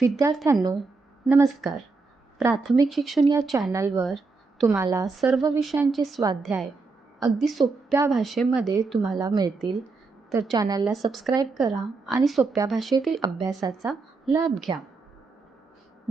विद्यार्थ्यांनो नमस्कार. प्राथमिक शिक्षण या चॅनलवर तुम्हाला सर्व विषयांचे स्वाध्याय अगदी सोप्या भाषेमध्ये तुम्हाला मिळतील. तर चॅनलला सबस्क्राईब करा आणि सोप्या भाषेतील अभ्यासाचा लाभ घ्या.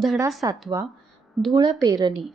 धडा सातवा धूळ पेरणी.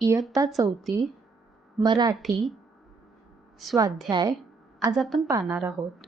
इयत्ता चौथी मराठी स्वाध्याय. आज आपण पाहणार आहोत.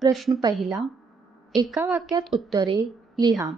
प्रश्न पहिला एका वाक्यात उत्तरे लिहा.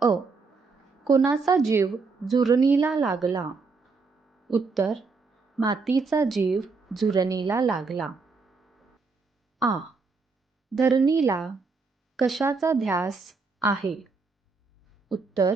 अ. कोणाचा जीव जुरणीला लागला? उत्तर. मातीचा जीव जुरणीला लागला. आ. धरणीला कशाचा ध्यास आहे? उत्तर.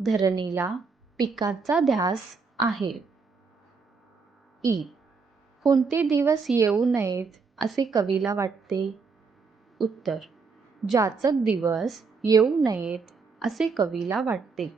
धरणीला पिकाचा ध्यास आहे. ई. कोणते दिवस येऊ नयेत असे कवीला वाटते? उत्तर. जाचक दिवस येऊ नयेत असे कवीला वाटते.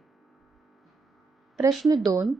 प्रश्न दोन.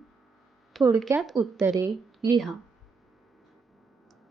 थोडक्यात उत्तरे लिहा.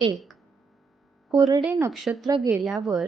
एक. कोरडे नक्षत्र गेल्यावर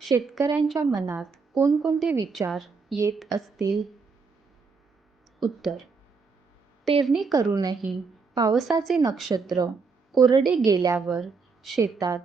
शेतकऱ्यांच्या मनात कोणकोणते विचार येत असतील? उत्तर. पेरणी करूनही पावसाचे नक्षत्र कोरडे गेल्यावर शेतात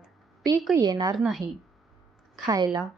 पीक येणार नाही. खायला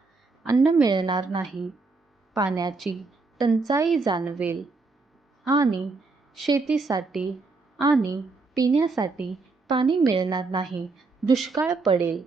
अन्न मिळणार नाही. पाण्याची टंचाई जाणवेल. आणि शेतीसाठी आणि पिण्यासाठी पाणी मिळणार नाही. दुष्काळ पडेल.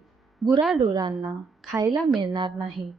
गुराढोरांना खायला मिळणार नाही.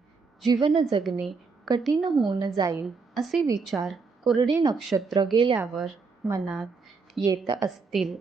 जीवन जगणे कठीण होऊन जाईल असे विचार कोरडे नक्षत्र गेल्यावर मनात येत असतील.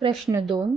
प्रश्न दोन.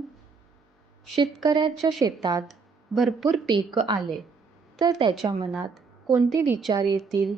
शेतकऱ्याच्या शेतात भरपूर पीक आले तर त्याच्या मनात कोणते विचार येतील?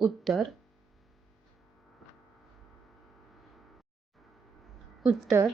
उत्तर. उत्तर.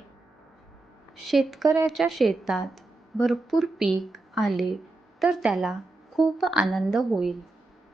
शेतकऱ्याच्या शेतात भरपूर पीक आले तर त्याला खूप आनंद होईल.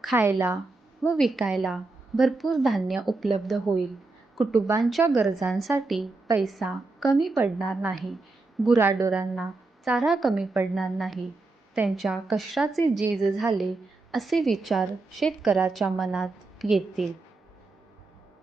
खायला व विकायला भरपूर धान्य उपलब्ध होईल. कुटुंबांच्या गरजांसाठी पैसा कमी पडणार नाही. गुराढोरांना चारा कमी पडणार नाही. त्यांच्या कष्टाचे जीज झाले असे विचार शेतकऱ्याच्या मनात येतील.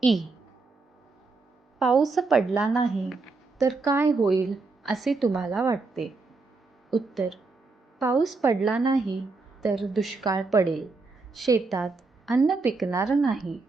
ई. पाऊस पडला नाही तर काय होईल असे तुम्हाला वाटते? उत्तर. पाऊस पडला नाही तर दुष्काळ पडेल. शेतात अन्न पिकणार नाही.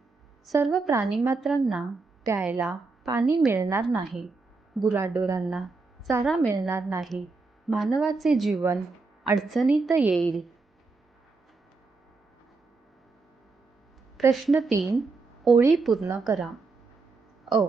सर्व प्राणीमात्रांना प्यायला पाणी मिळणार नाही. गुराढोरांना चारा मिळणार नाही. मानवाचे जीवन अडचणीत येईल. प्रश्न तीन. ओळी पूर्ण करा. अ.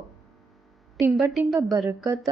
टिंबटिंब बरकत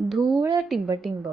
धूळ टिंबटिंब.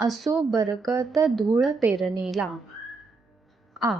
असो बरकत धूळ पेरणीला. आ.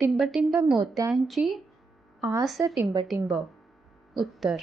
टिंबटिंब मोत्यांची आस टिंबटिंब. उत्तर.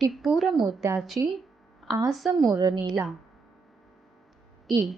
टिपूर मोत्याची आस मोरनीला ई.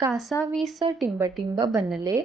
कासावीस टिंबटिंब बनले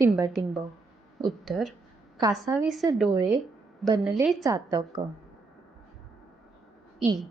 टिंबटिंब. उत्तर. कासावीस डोळे बनले चातक. ई.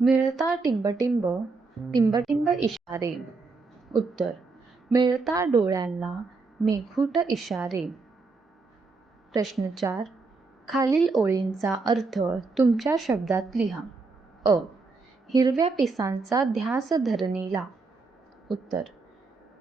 मिळता टिंबटिंब टिंबटिंब इशारे. उत्तर. मिळता डोळ्यांना मेघूट इशारे. प्रश्न चार. खालील ओळींचा अर्थ तुमच्या शब्दात लिहा. अ. हिरव्या पिसांचा ध्यास धरणीला. उत्तर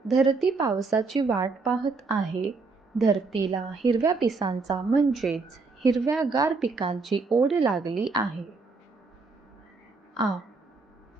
धरती पावसाची वाट पाहत आहे. धरतीला हिरव्या पिसांचा म्हणजेच हिरव्यागार पिकांची ओढ लागली आहे. आ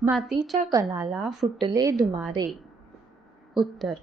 मातीच्या कणाला फुटले धुमारे. उत्तर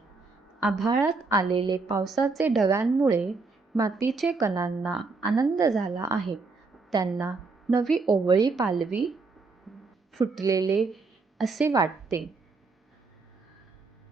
आभाळात आलेले पावसाचे ढगांमुळे मातीचे कणांना आनंद झाला आहे. त्यांना नवी ओवळी पालवी फुटलेले असे वाटते.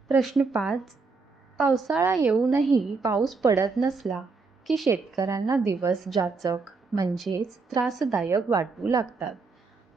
प्रश्न पाच. पावसाळा येऊनही पाऊस पडत नसला की शेतकऱ्यांना दिवस जाचक म्हणजेच त्रासदायक वाटू लागतात.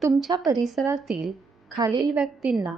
तुमच्या परिसरातील खालील व्यक्तींना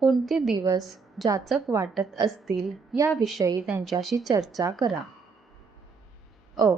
कोणते दिवस जाचक वाटत असतील याविषयी त्यांच्याशी चर्चा करा. अ.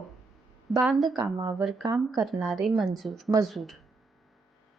बांधकामावर काम करणारे मंजूर मजूर.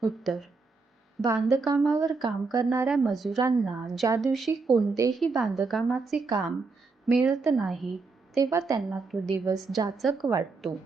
उत्तर. बांधकामावर काम करणाऱ्या मजुरांना ज्या दिवशी कोणतेही बांधकामाचे काम मिळत नाही तेव्हा त्यांना तो दिवस जाचक वाटतो.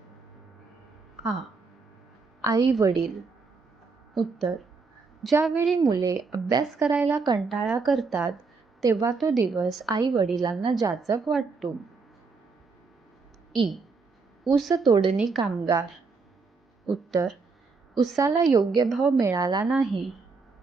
आ आई वडील उत्तर. ज्यावेळी मुले अभ्यास करायला कंटाळा करतात तेव्हा तो दिवस आई वडिलांना जाचक वाटतो. ई. ऊस तोडणी कामगार. उत्तर. ऊसाला योग्य भाव मिळाला नाही.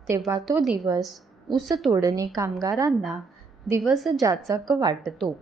तेव्हा तो दिवस ऊस तोडणी कामगारांना दिवस जाचक वाटतो.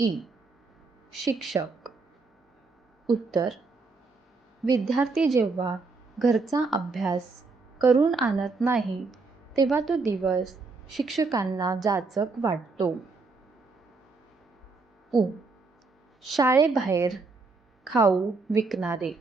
ई. शिक्षक. उत्तर. विद्यार्थी जेव्हा घरचा अभ्यास करून आणत नाही तेव्हा तो दिवस शिक्षकांना जाचक वाटतो. उ. शाळेबाहेर खाऊ विकणारे.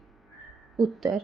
उत्तर.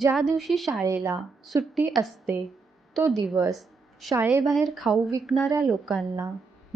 ज्या दिवशी शाळेला सुट्टी असते तो दिवस शाळेबाहेर खाऊ विकणाऱ्या लोकांना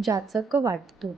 जाचक वाटतो.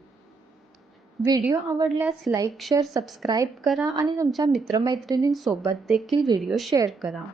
व्हिडिओ आवडल्यास लाईक शेअर सबस्क्राईब करा आणि तुमच्या मित्रमैत्रिणींसोबत देखील व्हिडिओ शेअर करा.